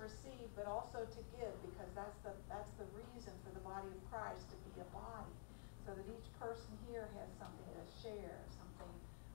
receive, but also to give, because that's the, that's the reason for the body of Christ to be a body. So that each person here has something to share, something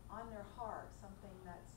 on their heart, something that's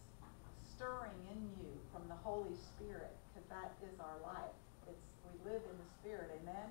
stirring in you from the Holy Spirit, because that is our life. It's, we live in the Spirit, amen?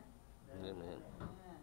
Amen. Amen.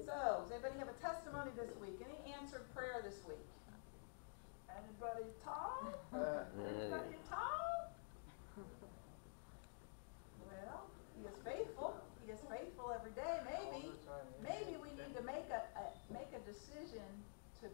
So, does anybody have a testimony this week? Any answered prayer this week? Anybody, Tom? Anybody, Tom? Well, he is faithful. He is faithful every day. Maybe, maybe we need to make a, a make a decision to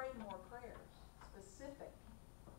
pray more prayers, specific.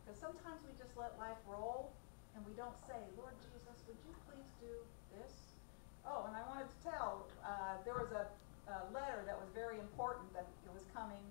Because sometimes we just let life roll and we don't say, Lord Jesus, would you please do this? Oh, and I wanted to tell, uh, there was a, a letter that was very important that it was coming,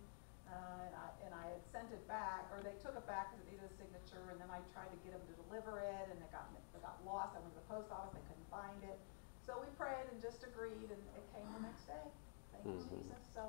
uh, and I, and I had sent it back, or they took it back because it needed a signature, and then I tried to get them to deliver it, and it got, it got lost. I went to the post office, they couldn't find it. So we prayed and just agreed, and it came the next day. Thank you, Mhm. Jesus. So,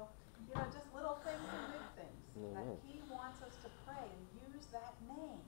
you know, just things that mm-hmm. He wants us to pray and use that name,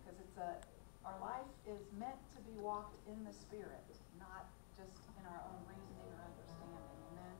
because it's a, our life is meant to be walked in the Spirit, not just in our own reasoning or understanding. Amen.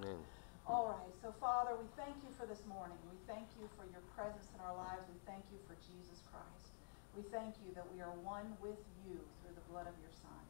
Amen. All right, so Father, we thank you for this morning. We thank you for your presence in our lives. We thank you for Jesus Christ. We thank you that we are one with you through the blood of your Son.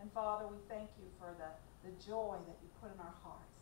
And Father, we thank you for the, the joy that you put in our hearts.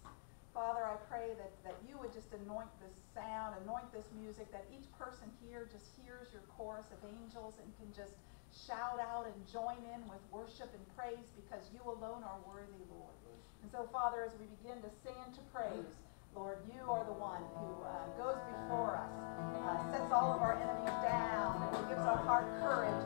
Father, I pray that, that you would just anoint sound, anoint this music, that each person here just hears your chorus of angels and can just shout out and join in with worship and praise because you alone are worthy, Lord. And so, Father, as we begin to sing into praise, Lord, you are the one who uh, goes before us, uh, sets all of our enemies down, and gives our heart courage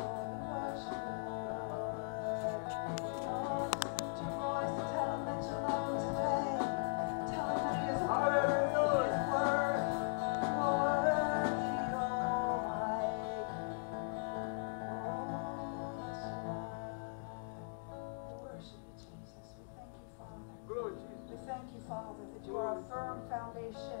foundation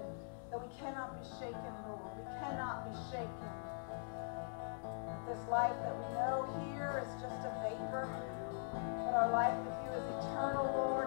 that we cannot be shaken, Lord. We cannot be shaken. This life that we know here is just a vapor, but our life with you is eternal, Lord.